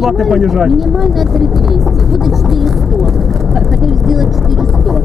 зарплаты понижать. Минимальная 3200, будет 400. Х- Хотели сделать 400.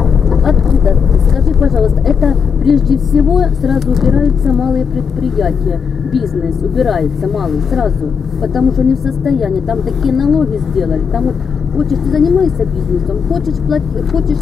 Откуда? Скажи, пожалуйста, это прежде всего сразу убираются малые предприятия, бизнес убирается малый сразу, потому что не в состоянии, там такие налоги сделали, там вот хочешь, ты занимаешься бизнесом, хочешь платить, хочешь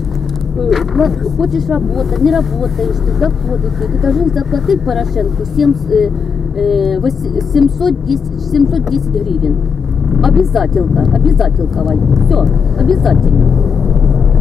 э, хочешь работать, не работаешь, ты доходы, ты, должен заплатить Порошенку 7, э, э, вось- 710, 710 гривен. Обязательно, обязательно, все, обязательно.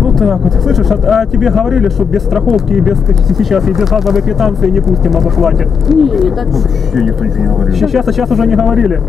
Ну так вот, слышишь, а, а тебе говорили, что без страховки и без сейчас и без газовой квитанции не пустим об оплате. Нет, ж- Вообще никто ничего не говорил. Сейчас, сейчас уже не говорили.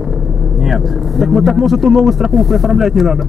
Нет. Так, вот, так может ту новую страховку и оформлять не надо.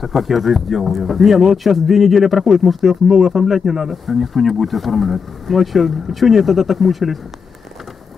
Так как я же сделал, я же... Не, ну вот сейчас две недели проходит, может ее новую оформлять не надо. Никто не будет оформлять. Ну а что, что они тогда так мучились?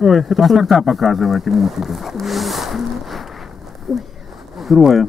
Ой, это что? Паспорта показывайте, мучите. Трое.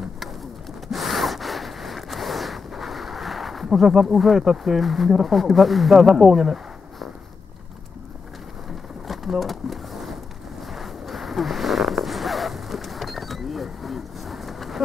Уже, за- уже этот э, микрофонки за- да, заполнены. Давай.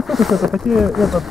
Слышишь, это такие, этот...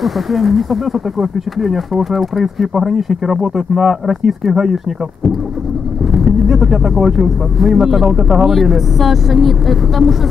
Слушай, а тебе не создается такое впечатление, что уже украинские пограничники работают на российских гаишников? Нет у тебя такого чувства? Ну именно когда вот это говорили. Нет, Саша, нет, э, потому что,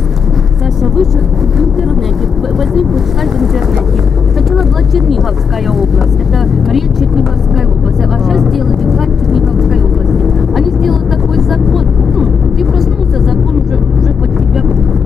Саша, выше в интернете, возьми, почитай в интернете. Сначала была Черниговская область, это Рель Черниговская область, а сейчас сделали ГАТ Черниговской области. Они сделали такой закон, ну, ты проснулся, закон уже, уже под тебя,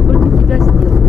против тебя сделали.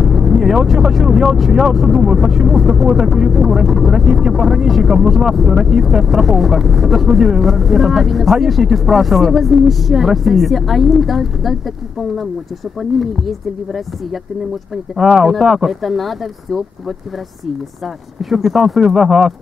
Я вот что хочу, я вот, я вот что думаю, почему с какого-то перепугу россий- российским пограничникам нужна российская страховка? Это что, где, это, Правильно, гаишники все, спрашивают? Все возмущаются, в России. все, а им дали, дали такі полномочия, чтобы они не ездили в Россию. Як ты не можешь понять? А, это вот надо, так вот. Это надо все против России, Саш. Еще квитанции за газ.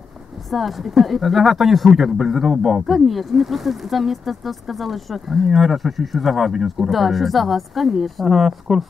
Саш, это, это, За газ они шутят, блин, задолбал. ты. Конечно, мне просто за место сказали, что Они говорят, что еще за газ будем скоро да, что проверять. за газ, конечно. Ага, скоро...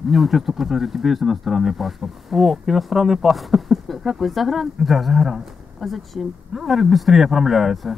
Мне он часто говорит, тебе есть иностранный паспорт. О, иностранный паспорт. Какой загран? Да, за гран. А зачем? Ну, говорит, быстрее оформляется.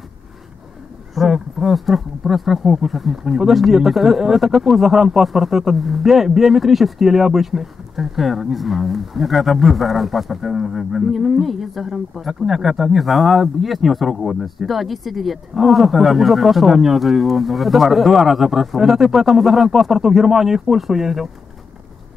Про, про, страх- про страховку сейчас никто не Подожди, не, не это, это какой загранпаспорт? Это би- биометрический или обычный? Такая, не знаю. У меня когда-то был загранпаспорт, я уже, блин. Не, ну у меня есть загранпаспорт. Так у меня когда-то, не знаю, а есть у него срок годности? Да, 10 лет. Ну, уже- тогда уже- уже прошел. Тогда мне уже, уже Это два, ж- два раза прошел. Это ты по этому загранпаспорту в Германию и в Польшу ездил?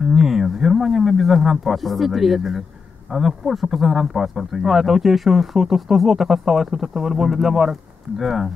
Нет, в Германии мы без загранпаспорта 10 тогда лет. ездили. А на в Польшу по загранпаспорту ездили. А, это у тебя еще что-то 100 злотых осталось вот это в альбоме для марок. Да.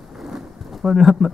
Понятно.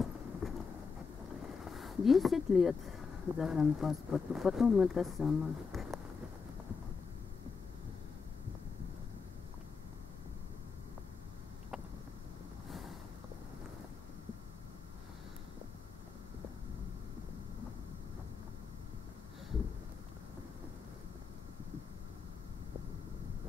10 лет загранпаспорту, потом это самое.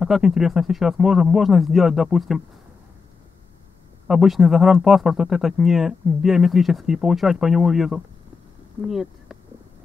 А как интересно сейчас, можно, можно сделать, допустим, обычный загранпаспорт, вот этот не биометрический, и получать по нему визу? Нет.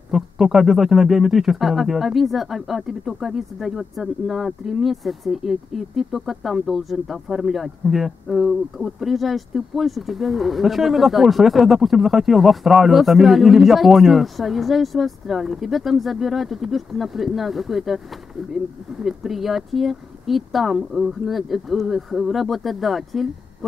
Тол- Только обязательно биометрический А, надо а- делать. а виза, а, а тебе только виза дается на 3 месяца, и, и ты только там должен оформлять. Где? Э, вот приезжаешь ты в Польшу, тебе э, Зачем именно в Польшу? Если я, допустим, захотел в Австралию, В там, или, Австралию или в Японию. Слушай, уезжаешь в Австралию, тебя там забирают, вот идешь ты на, на какое-то э, предприятие, и там э, работодатель по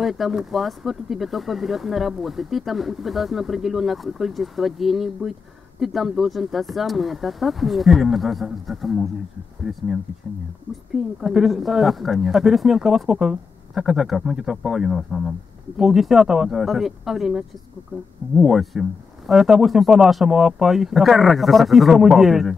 этому паспорту тебя только берет на работу. Ты там, у тебя должно определенное количество денег быть, ты там должен то самое, это так нет. Успеем мы до, до, до таможни, пересменки, че нет? Успеем, А, перес- конечно. а- Так, конечно. а пересменка во сколько? Так это как? Ну где-то в половину в основном. Полдесятого? Да, А, сейчас вре- а время сейчас сколько? 8. А это 8 по-нашему, а по их а Какая по, разница, а по российскому задолбал 9. уже.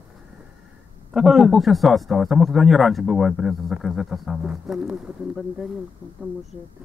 Так, Ну, а- пол- полчаса осталось, а может они раньше бывают при этом заказ это самое. Там ну, потом Бондаренко, там уже это.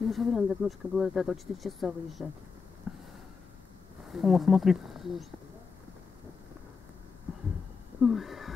Я же говорю, надо ножка была это, 4 часа выезжать. О, смотри, Может.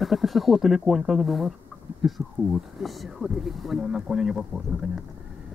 Это пешеход или конь, как думаешь? Пешеход. Пешеход или конь. Ну, на коня не похож, на коня.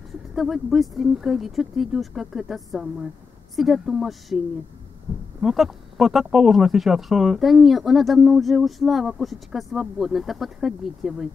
Что ты давай быстренько иди, что ты идешь как это самое? Сидят в машине. Ну так, по, так положено сейчас, что Да не, она давно уже ушла, в окошечко свободно. Да подходите вы.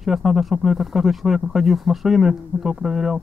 сейчас надо, чтобы этот каждый человек выходил с машины, Мгм. то проверял.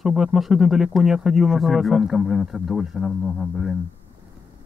Чтобы от машины далеко не отходил, С называется. ребенком, блин, это дольше намного, блин.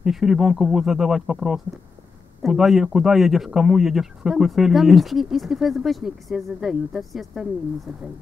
Еще ребенку будут задавать вопросы. Да Куда, е- куда едешь, кому едешь, с Там- какой целью там, едешь. если, если ФСБшники себе задают, а все остальные не задают.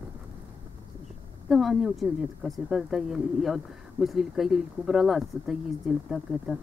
Там они очень редко. Когда я, я вот, мы с Лилькой Лильку брала, это ездили так это.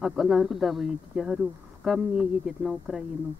А она говорит, куда вы едете? Я говорю, ко мне едет на Украину.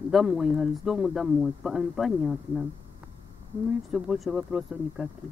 Домой, говорю, с дому домой. По- Понятно. Ну и все, больше вопросов никаких.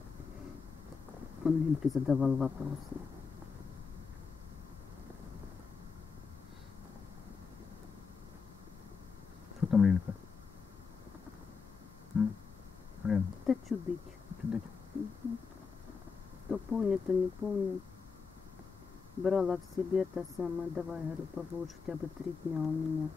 Он Лильке задавал вопросы. Что там, Лилька? М? Блин, Это чудыть. чудить. Кто помнит, то не помнит. Брала к себе та самая, давай, говорю, побудь хотя бы три дня у меня.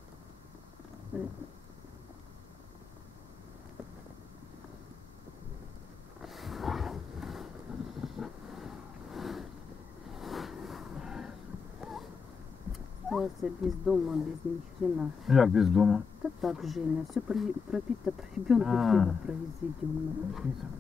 Остался без дома, без ни хрена. Як без дома? Да так, Женя, все пропито про ребенка А. дело произведенное.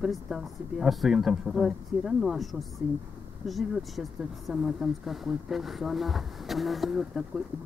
Представь себе. А сын там что? Квартира, ну а что сын? Живет сейчас это самое там с какой-то, и все, она, она живет такой, ой.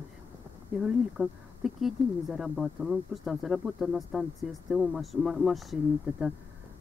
Я говорю, Лилька, такие деньги зарабатывала. Ну, представь, заработала на станции СТО маш, ма- машины, вот это,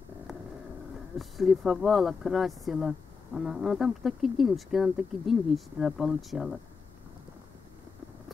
э, шлифовала, красила. Она, она там такие денежки, она такие деньги тогда получала.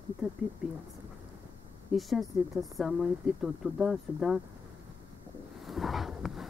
Это пипец. И сейчас это самое, и то туда-сюда.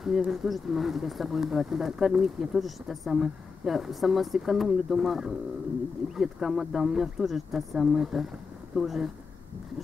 Ну, Я говорю, тоже могу тебя с собой брать. Надо кормить, я тоже что-то самое. Я сама сэкономлю дома э, деткам отдам. У меня тоже что самое, это тоже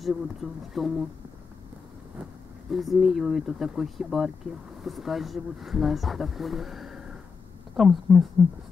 живут в тому змеей эту такой хибарки. Пускай живут, знаешь, что такое. Там зме-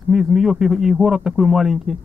зме- змеев и город такой маленький.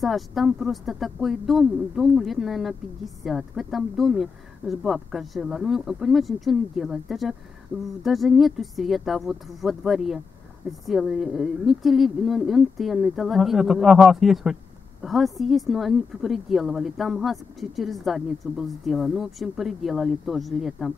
Саш, там просто такой дом, дому лет, наверное, 50. В этом доме ж бабка жила. Ну, понимаешь, ничего не делать. Даже, даже нету света вот во дворе сделали. э, Ни телевизор, ну, антенны, а, дала этот, а газ есть хоть? Газ есть, но они переделывали. Там газ че- через задницу был сделан. Ну, в общем, переделали тоже летом.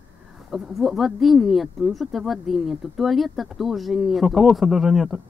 В- воды нету, ну что-то воды нету. Туалета тоже нету. Что колодца даже нету.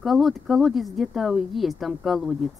Колод, колодец где-то есть, там колодец.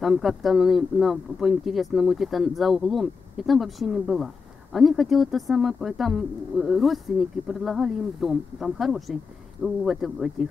Там как-то на, на- по-интересному где-то за углом. И там вообще не была. Они хотели это самое, там э, родственники предлагали им дом. Там хороший, в этих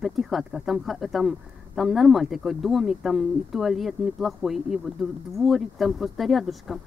пятихатках. Там, там, там нормальный такой домик, там и туалет неплохой, и вот дворик там просто рядышком.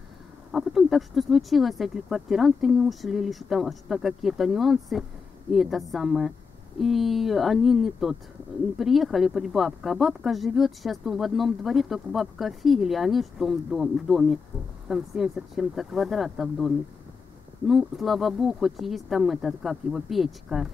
А потом так что случилось, эти квартиранты не ушли, или что там, что-то какие-то нюансы, и это самое. И они не тот. Приехали при бабка. А бабка живет сейчас в одном дворе, только бабка Фигели, а они в том дом, доме. Там 70 с чем-то квадратов домик. Ну, слава богу, хоть есть там этот, как его, печка.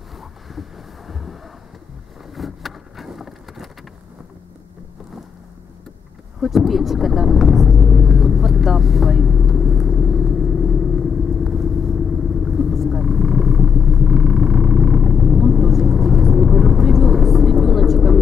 Хоть печка там есть. Тут подтапливают. Ну, пускай. Он тоже интересный. Говорю, привел с ребеночком.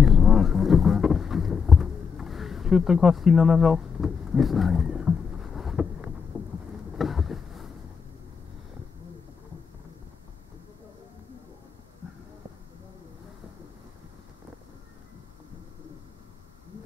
Не знаю, что такое. Ты газ сильно нажал? Не знаю.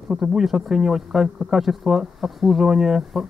Что ты будешь оценивать ка- качество обслуживания по-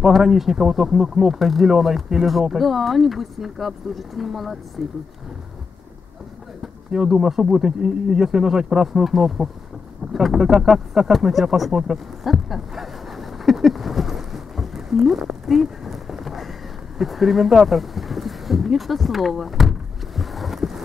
пограничника вот кно- кнопкой зеленой или желтой? Да, они быстренько обслужат. Ну, молодцы тут. Я думаю, что будет, если нажать красную кнопку? Как, как, как, как, как, как на тебя посмотрят? Так как? Ну, ты Экспериментатор. не то слово.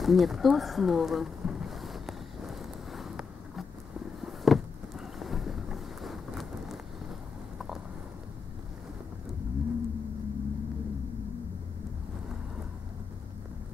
Не то слово.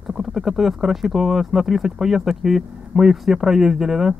Так вот эта КТС рассчитывалась на 30 поездок, и мы их все проездили, да?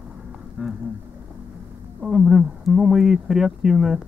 Мгм. Ой, блин, ну мы и реактивные.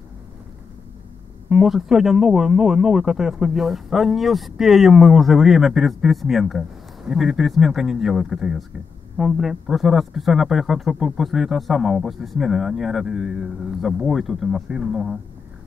Может сегодня новую, новую, новую КТС сделаешь? А не успеем мы уже время перед пересменка. И перед пересменка не делают КТСки. Вот, блин. В прошлый раз специально поехал, чтобы после этого самого, после смены, они говорят, э, забой тут и машин много.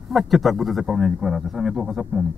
Мать так буду заполнять декларацию, что мне долго запомнить.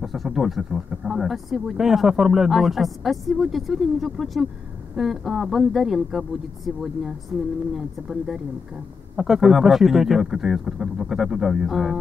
Просто что дольше трошки А, а оформлять. сегодня? Конечно, а, оформлять а, дольше. а а сегодня, сегодня, между прочим, э, а, Бондаренко будет сегодня. Смена меняется Бондаренко. А как вы не просчитываете? делает КТС, когда, когда туда въезжает.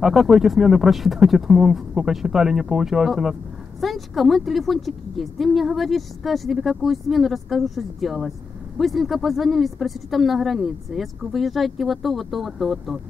А, как вы эти смены просчитываете? Он сколько считали, не получалось у А, нас. Санечка, мой телефончик есть. Ты мне говоришь, скажешь тебе какую смену, расскажу, что сделалось. Быстренько позвонили, спросили, что там на границе. Я скажу, выезжайте вот то, вот то, вот то, вот то.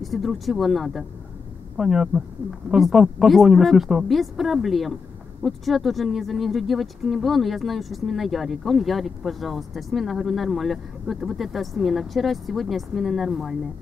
Если вдруг чего надо. Понятно. Без- Поз- Позвоним, без если что. Без проблем. Вот вчера тоже мне звонили, говорю, девочки не было, но я знаю, что смена Ярика. Он Ярик, пожалуйста. Смена, говорю, нормально. Вот, вот эта смена. Вчера, сегодня смены нормальные.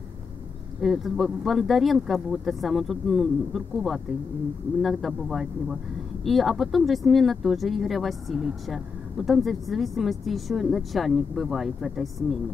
Этот Бондаренко будет это сам, он тут ну, дуркуватый, иногда бывает у него. И, а потом же смена тоже Игоря Васильевича. Ну там в зависимости еще начальник бывает в этой смене.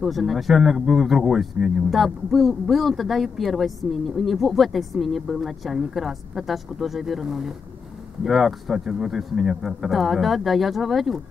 Тоже начальник. Начальник был и в другой смене уже. Да, был, был он тогда и в первой смене. У него в этой смене был начальник раз. Наташку тоже вернули. Да, кстати, в этой смене раз, Да, да, да, я же говорю.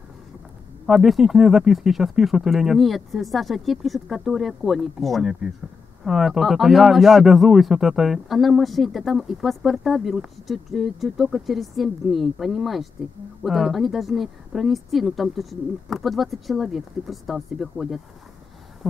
Объяснительные записки сейчас пишут или нет? Нет, Саша, те пишут, которые кони пишут. Коня пишет. А, это вот А- это а я, я обязуюсь вот этой. А на машине-то там и паспорта берут чуть- чуть- чуть только через 7 дней, понимаешь ты? Вот А. они, должны пронести, ну там по 20 человек, ты представь себе ходят.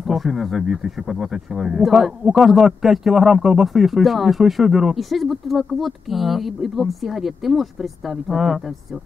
То. Машины забиты, еще по 20 человек. У, Да. у каждого 5 килограмм колбасы, и что, Да. еще, и что еще берут? И 6 бутылок водки А. и, и блок сигарет. Ты можешь представить А. вот это все?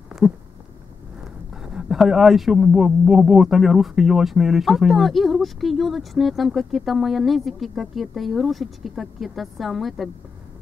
А, а еще богу, богу там игрушки елочные или еще А да, игрушки елочные, там какие-то майонезики, какие-то игрушечки, какие-то самые, это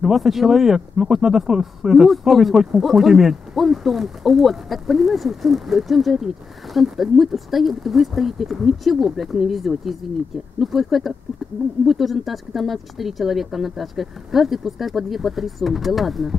20 и- человек. Ну хоть надо это, Ну, совесть хоть, он- хоть он- иметь. Он тонк. Вот, так понимаешь, в чем, в чем же речь? Там, мы стоим, вы стоите, ничего, блядь, не везете, извините. Ну, пусть это, ну, мы тоже, Наташка, там нас четыре человека, Наташка. Каждый пускай по две, по три сумки, ладно.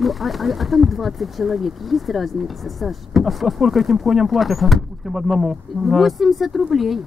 Ну, а, а, а там 20 человек, есть разница, Саш? А, а сколько этим коням платят, ну, допустим, одному? За- 80 рублей.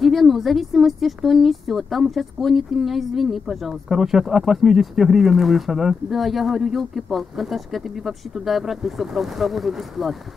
90, в зависимости, что он несет. Там сейчас кони, ты меня извини, пожалуйста. Короче, от, от 80 гривен и выше, да? Да, я говорю, елки-палки, Наташка, я тебе вообще туда и обратно все провожу бесплатно.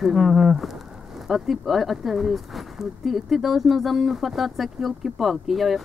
Ага. А ты, а, а ты, ты, ты должна за мной хвататься к елки-палки. Я...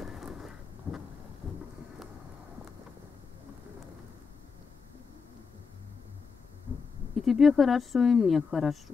И тебе хорошо, и мне хорошо.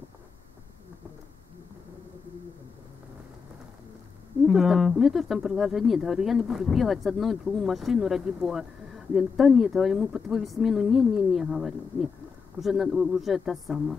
Мне, тоже Да. там, мне тоже там предложение, нет, говорю, я не буду бегать с одной другую машину, ради бога. Лен, да нет, говорю, мы по твою смену, не-не-не, говорю, нет, уже, уже это самое.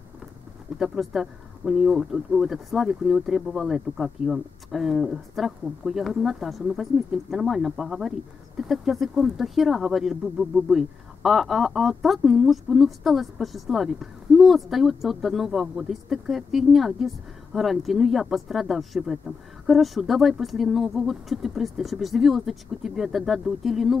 Это просто у нее, этот Славик у него требовал эту, как ее, э, страховку. Я говорю, Наташа, ну возьми с ним нормально поговори. Ты так языком до хера говоришь бы-бы-бы-бы. А, а, а так не можешь, ну встала спаши Славик. Ну, остается вот до Нового года. Если такая фигня, где с гарантией? Ну я пострадавший в этом. Хорошо, давай после Нового года, что ты чтобы звездочку тебе это дадут, или ну,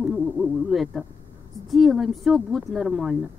ну, это. Сделаем, все будет нормально.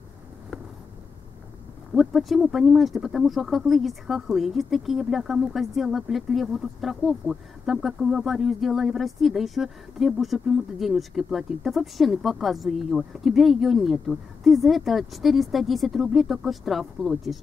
Вот почему, понимаешь ты, потому что хохлы есть хохлы. Есть такие, бляха-муха, сделала, блядь, левую тут страховку, там какую аварию сделала и в России, да еще требуешь, чтобы ему денежки платили. Да вообще не показывай ее, тебя ее нету. Ты за это 410 рублей только штраф платишь.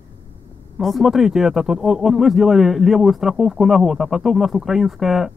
Ну вот смотрите, этот, вот, вот Ну. мы сделали левую страховку на год, а потом нас украинская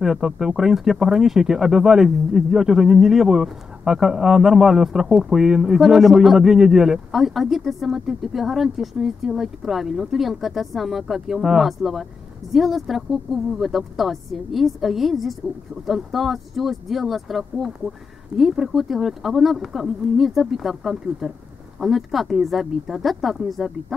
этот, украинские пограничники обязали с- сделать уже не, не левую, а, а нормальную страховку и, и сделали мы ее а- на две недели. А, а где ты сама, ты, тебе гарантия, что не сделать правильно? Вот Ленка та самая, как ее, А. Маслова, сделала страховку в, этом, в ТАССе. Ей, а ей здесь у- там ТАСС, все, сделала страховку. Ей приходит и говорит, а она не забита в компьютер. Она говорит, как не забита? Да так не забита.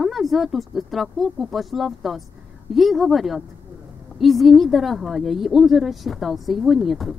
Она взяла эту ст- страховку, пошла в ТАСС. Ей говорят, извини, дорогая, он же рассчитался, его нету.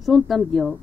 Что он там делал?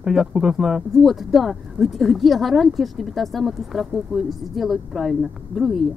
Это я откуда знаю. Вот, да. Где, где гарантия, что тебе та самая ту страховку сделают правильно? Другие.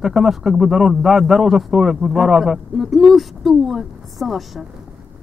Так она же как бы дороже, да, дороже стоит в два Как- раза. Ну, ну что, Саша,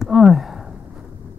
Ой,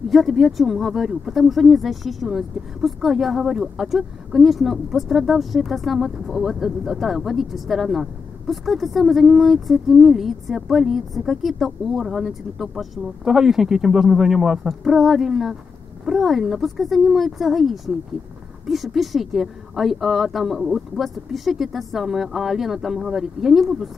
я тебе о чем говорю? Потому что нет защищенности. Пускай я говорю, а что, конечно, пострадавшая та самая та, водитель сторона. Пускай это самое занимается этим милиция, полиция, какие-то органы, если на то пошло. то гаишники этим должны заниматься. Правильно, правильно, пускай занимаются гаишники. Пиш, пишите, а, а там, вот у вас пишите это самое, а Лена там говорит, я не буду с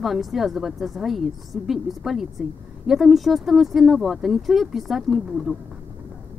вами связываться с ГАИ, с, с полицией. Я там еще останусь виновата, ничего я писать не буду.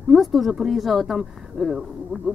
У нас тоже проезжала там, э,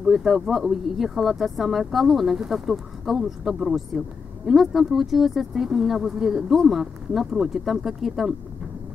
это, ехала та самая колонна, кто-то кто в колонну что-то бросил. И у нас там получилось, стоит у меня возле дома, напротив, там какие-то,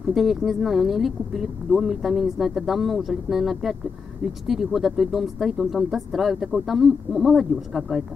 да я их не знаю, они или купили дом, или там, я не знаю, это давно уже, лет, наверное, 5 или 4 года той дом стоит, он там достраивает, такой, там, ну, молодежь какая-то.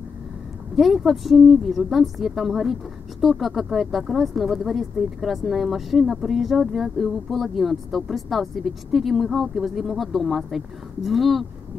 Я их вообще не вижу. Там свет, там горит шторка какая-то красная, во дворе стоит красная машина. Приезжаю в 12 в пол одиннадцатого. Представь себе, четыре мигалки возле моего дома стоит.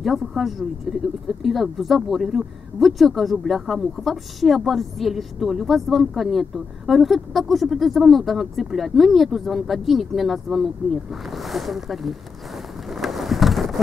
Я выхожу и, и- и в заборе говорю, вы что, кажу, бляха-муха, вообще оборзели что ли, у вас звонка нету. Я говорю, ты такой, чтобы этот звонок должен цеплять? Ну нету звонка, денег мне на звонок нету. Это выходи.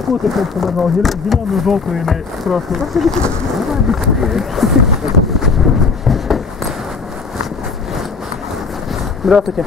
Какую ты кнопку нажал? Зеленую, желтую или красную? Вы что, Здравствуйте.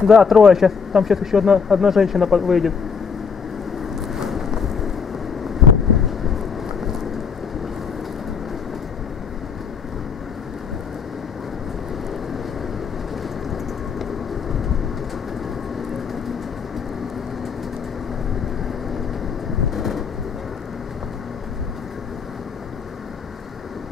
Да, трое сейчас. Там сейчас еще одна, одна женщина выйдет.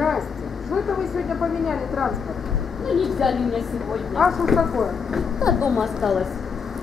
Здрасте. Что это вы сегодня поменяли транспорт? Ну не взяли меня сегодня. А что ж такое? Да, дома осталась.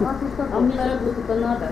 А что ж А мне на работу-то надо.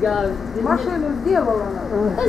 Я... Машину сделала она. Да,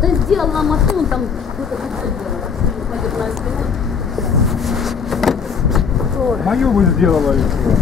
да сделала машину, там что-то быстро делала. Пойдет на спину. Мою бы сделала еще.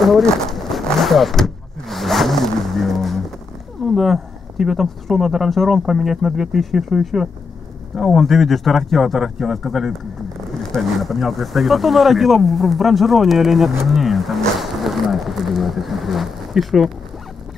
Ты говоришь, Ну так, мою бы сделала. ну да, тебе там что надо ранжерон поменять на 2000, что еще? А вон, ты видишь, тарахтело, тарахтело. Сказали, крестовина. Поменял крестовину. Что-то народила в, в ранжероне или нет? Не, там, я знаю, что это делает, я смотрел. И что?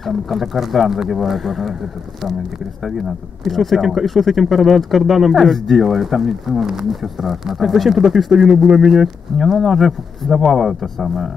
Там кардан задевает, вот этот самый, где крестовина. И что с этим, и что с этим кардан- карданом Так делать? сделали, там ну, ничего страшного. Там Так зачем она- туда крестовину было менять? Не, ну она уже давала это самое.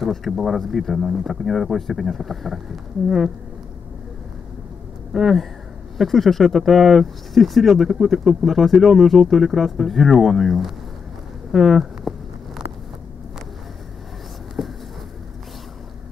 Трошки была разбита, но не, так, не до такой степени, что так тарахтит. Ага. Так слышишь этот, а серьезно, какую ты кнопку нажал? Зеленую, желтую или красную? Зеленую. А.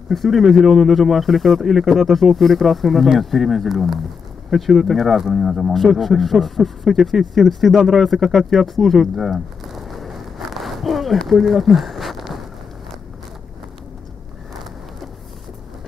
Ты все время зеленую нажимаешь, или когда-то, или когда-то желтую или красную нажал? Нет, все время зеленую. А что ты Ни разу не нажимал, ни Что, желтую, ни что, красную. тебе все- все- всегда нравится, как, как тебя обслуживают? Да. Ой, понятно.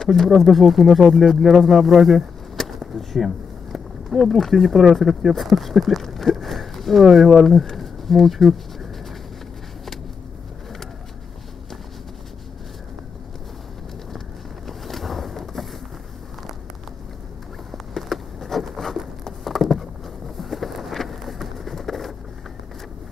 Хоть бы раз бы желтую нажал для, для разнообразия. Зачем? Ну, а вдруг тебе не понравится, как тебя обслужили. Ой, ладно, молчу.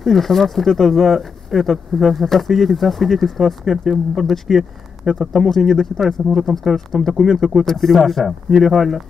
Слышишь, у нас вот это за этот за, за, свидетельство, за свидетельство о смерти в бардачке этот таможня не дохитается, может там скажешь, что там документ какой-то переводишь Саша. нелегально.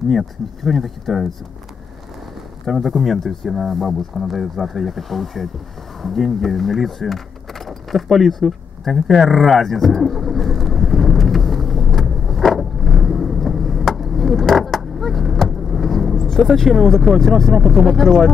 Нет, никто не дохитается. Там и документы все на бабушку, надо завтра ехать получать. Деньги, в милицию. Это в полицию. Да какая разница? Да зачем его закрывать? Все равно, все равно потом открывать.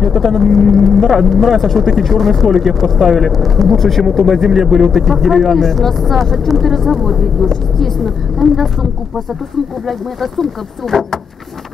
Мне нра- нравится, что вот эти черные столики поставили. Лучше, чем вот тут на земле были вот эти Да, деревянные. конечно, Саша, о чем ты разговор ведешь? Естественно, там надо сумку а то сумку, блядь, мы эта сумка, все уже.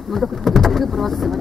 Надо хоть выбрасывать.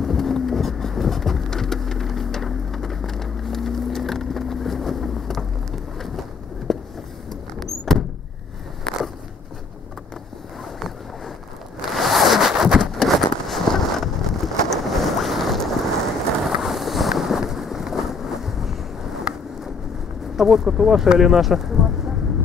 Водка-то ваша или наша?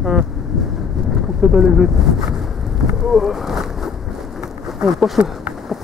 А. кто-то лежит. Он пошел,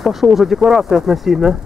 пошел уже декларация относить, да?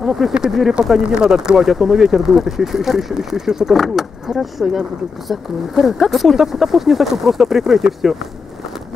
А ну, в принципе, двери пока не, не надо открывать, а то ну ветер дует, еще, еще, еще, еще, еще, еще что-то дует. Хорошо, я буду закрою. Как Да пусть, да, да пусть не закрыл, просто прикрыть и все.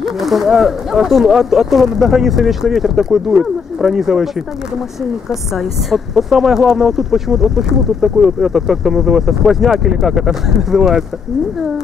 А, а, то, а, а то на границе вечно ветер такой дует, пронизывающий. Я до машины не касаюсь. Вот, вот самое главное, вот тут почему, вот почему тут такой вот этот, как там называется, сквозняк или как это называется. Ну да.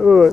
Ой.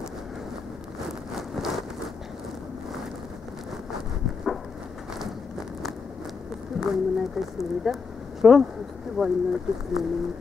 Успеваем мы на этой смене, да? Что? Успеваем на эту смену.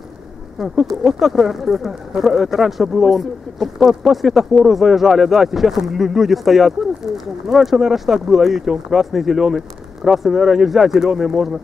Вот, как это раньше было, он по, по- по светофору заезжали, да, сейчас он, лю- люди стоят. Ну раньше, наверное, так было, видите, он красный, зеленый. Красный, наверное, нельзя, зеленый можно.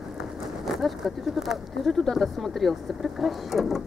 Сашка, ты же туда, ты же туда досмотрелся. Прекращай.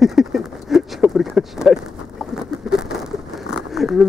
Че прекращать?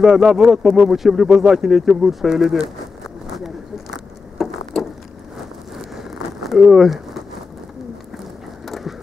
Да, наоборот, по-моему, чем любознательнее, тем лучше, или нет? Ой.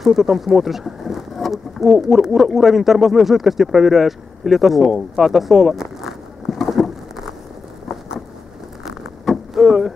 Что ты там смотришь? У- ур- ур- уровень тормозной жидкости проверяешь? Или это сол? Сол. А, это сола. Ой.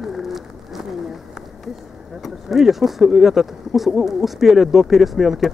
Видишь, ус- этот, ус- у- успели до пересменки.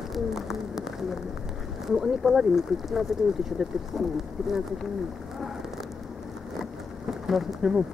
Ну, не половинку, 15 минут еще до пересмены. 15 минут. 15 минут.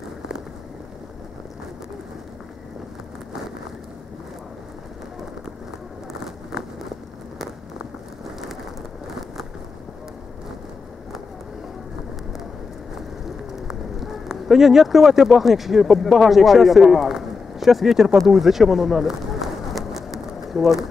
Да не, не открывай ты багажник, щ- ба- багажник. Сейчас, я э, багажник. сейчас ветер подует, зачем оно надо? Всё, ладно.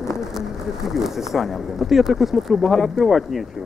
Прицепился, Саня, блин. Да ты я такой смотрю, А багажник. Открывать нечего.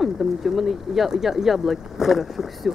Ну, там нічого, в мене я, я, яблук, порошок, все.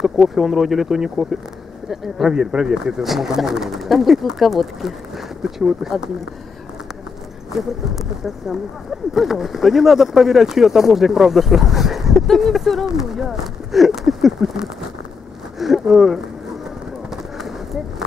То кофе он вроде, или то не кофе. Проверь, проверь, ты это много много не Там бутылка водки Ты чего ты? одна. Я просто типа самая. Ну, Пожалуйста. Да не надо проверять, что я таможник, правда, что. Да мне все равно, я.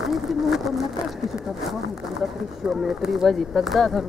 Если могут там на тачке что-то ну, там запрещенное перевозить, тогда это.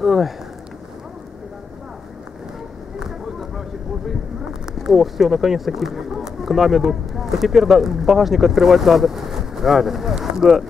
Ой. О, все, наконец-таки к нам идут. А теперь да, багажник открывать надо. Надо. Да.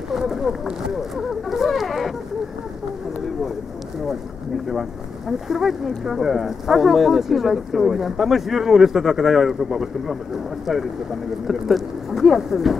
Нечего. А Открывать нечего. Да. А что получилось сегодня? А мы же вернулись тогда, когда я уже бабушка была, мы оставили все там, наверное, Так, вернулись. так, Где особенно?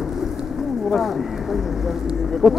Ну, в России. вот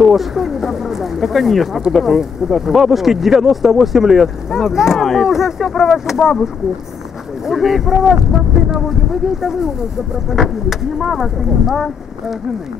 допродали? Да, конечно, куда же, куда же. Бабушке 98 лет. Она Знаем мы уже все про вашу бабушку. Уже и про вас посты наводим. Где это вы у нас запропастились? Нема вас и нема. Жены.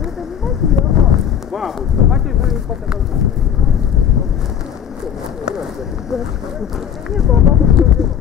Вы это не знаете, я вам. Бабушка, мать же потом. Нет, а бабушка жива.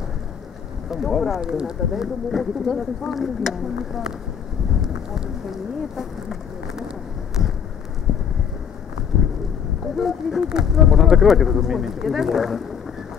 Все правильно. Тогда я думаю, может, у меня с вами что-то не так. Бабушка не так. Уже Можно закрывать этот момент. Да?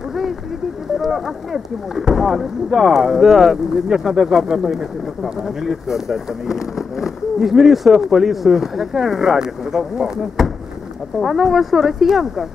Уже есть свидетельство о смерти может. А, да, Да. Мне ж надо завтра поехать это самое, милицию отдать там и... Не в а в полицию. Какая разница, задолбал. А Она у вас что, россиянка?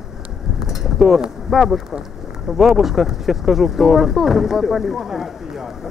Кто? Бабушка. Бабушка. Сейчас скажу, кто вас она. тоже по полиции.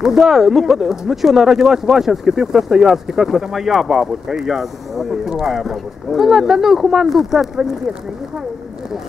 Ну да, ну, под- ну что, она родилась в Ачинске, ты в Красноярске. Как это это? моя бабушка, и я, а тут другая бабушка. Ну ладно, ну и хуманду, царство небесное.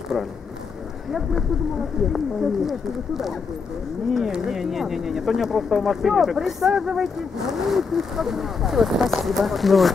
Правильно. Я просто думала, что вы вы сюда не будете. Не, не, не, не, не, не, то не просто в машине. Все, как- присаживайтесь, гритесь, Все, спасибо. Давай.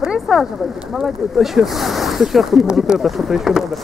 Присаживайтесь, молодец. Да сейчас, сейчас тут может это, что-то еще надо.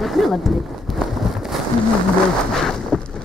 Закрыла дверь?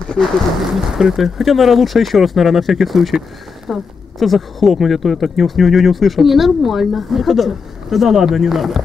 Еще вот это не скрытое. Хотя, наверное, лучше еще раз, наверное, на всякий случай. Что? Это захлопнуть, а то я так не, не, не, услышал. Не, нормально. Не Тогда, хочу. тогда ладно, не надо.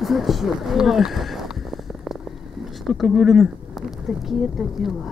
Зачем? Ой. Столько, блин, Такие-то дела.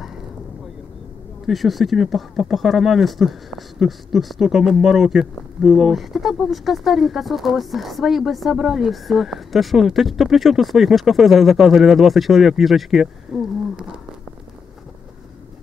Еще с этими пох- пох- похоронами ст- ст- ст- столько мороки было. Ой, ты там бабушка старенькая, сколько вас своих бы собрали и все. Да что, да, да при чем тут своих? Мы ж кафе за- заказывали на 20 человек в Ежачке. Угу.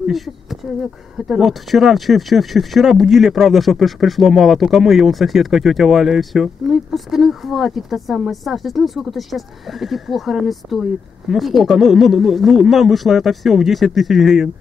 Ещё- человек, это Вот вчера, вчера, вчера, вчера будили, правда, что приш- пришло мало, только мы и он соседка тетя Валя и все. Ну и пускай, ну и хватит-то самое, Саш, ты знаешь, сколько-то сейчас эти похороны стоят? Ну И- сколько? Ну, ну, ну, ну, нам вышло это все в 10 тысяч гривен.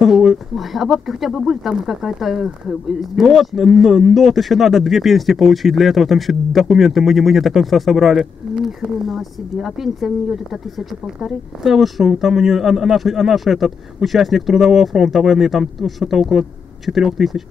Ой, а бабки хотя бы были там какая-то... Ну вот, но, но вот еще надо две пенсии получить, для этого там еще документы мы не, мы не до конца собрали. Ни хрена себе. А пенсия у нее где-то тысячу полторы. Да вы что, там у нее, а, а наш, а наш этот, участник трудового фронта войны, там что-то около 4 тысяч.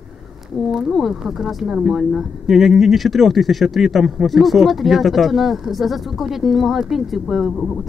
О, ну как раз нормально. Не, не, не, не 4 тысяч, а 3 там Ну 800, смотри, а, а так. что, на, за, за сколько лет не могла пенсию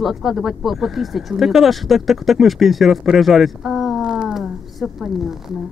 откладывать по, по тысячу? Так она ж, так, так, так мы ж пенсии распоряжались. А, все понятно.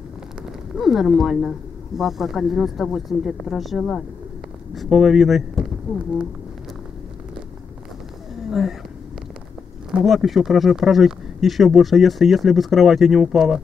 Ну нормально. Бабка как 98 лет прожила. с половиной. Угу. Могла бы еще прожить, прожить еще больше, если, если бы с кровати не упала.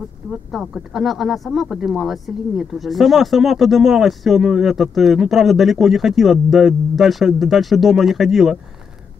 Вот, вот так вот. Она, она сама поднималась или нет уже? Сама, сама подымалась, все, ну этот, э, ну правда далеко не ходила, да- дальше, дальше дома не ходила.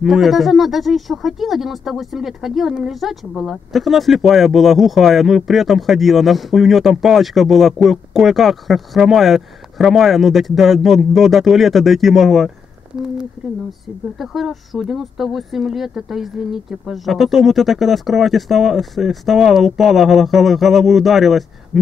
Ну так это. даже она даже еще ходила, 98 лет ходила, не лежачая была. Так она слепая была, глухая, но при этом ходила. Она, у нее там палочка была, кое- кое-как хр- хромая, хромая, но до, до, но до, до туалета дойти могла. Ну, ни хрена себе. Это хорошо. 98 лет, это извините, пожалуйста. А потом вот это, когда с кровати с- вставала, упала, гол- гол- головой ударилась, э,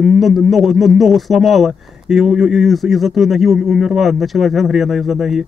ногу, ногу сломала, и, из-за той ноги ум- умерла, началась гангрена из-за ноги.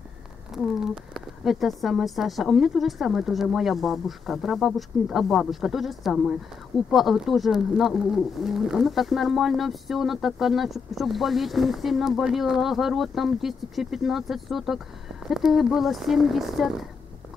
Это самое, Саша. А у меня то же самое, тоже моя бабушка. Про бабушку нет, а бабушка то же самое. Упа, э, тоже, на, у- она так нормально все, она так, она, чтобы болеть, не сильно болела, огород там 10-15 соток. Это ей было 70,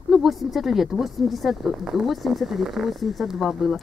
ну 80 лет, 80, э, 80 лет, 82 было.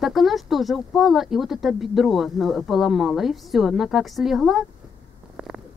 Так она что же упала, и вот это бедро ну, поломала, и все. Она как слегла,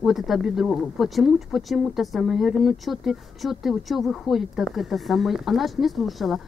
вот это бедро, почему, почему-то самое, я говорю, ну что ты, что ты, что выходит так это самое, она ж не слушала,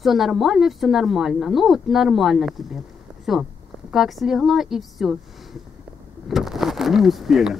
все нормально, все нормально, ну вот нормально тебе, все, как слегла и все. Не успели.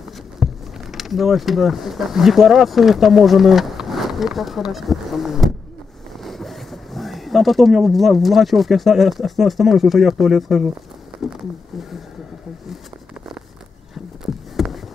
Давай сюда Это, декларацию таможенную. это хорошо, по-моему. Там потом меня в, Ла- в Логачевке оста- оста- остановишь, уже я в туалет схожу.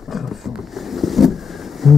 Саша, цепляйся. А,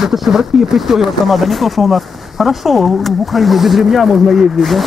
да это же в России пристегиваться надо, не то, что у нас. Хорошо, в Украине без ремня можно ездить, да?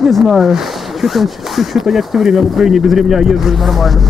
Не знаю. Что-то, что-то я все время в Украине без ремня езжу и нормально.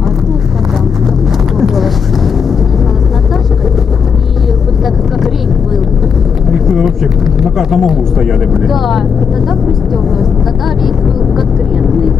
А тут вообще на каждом углу стояли, блин. да, тогда пристегивалась, тогда рейд был конкретный,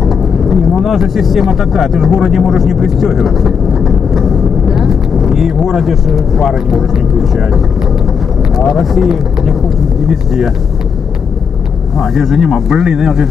Не, ну у нас же система такая, ты же в городе можешь не пристегиваться. да? И в городе же фары не можешь не включать. А в России где хочешь и везде. А, здесь же нема. Блин, я же...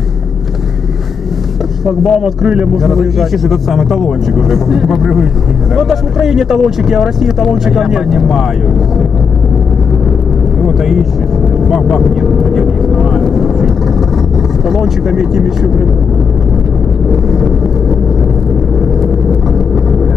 Шлагбаум открыли, можно выезжать. ищешь этот самый талончик уже по, привычке. Ну это ж в Украине талончики, а в России Да талончиков я нет. понимаю. Вот и ищешь. Бах-бах, нет, нет, не знаю. С талончиками этими еще, блин.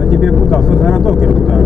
А тебе куда? В городок или куда?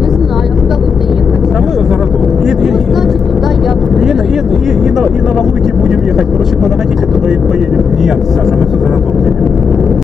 Не знаю, а куда вы ехать? А мы в городок. И, ну, и, значит, туда я буду. И, и, и, и, на, и на Валуйке будем ехать. Короче, куда хотите, туда и поедем. Нет, Саша, мы в городок едем.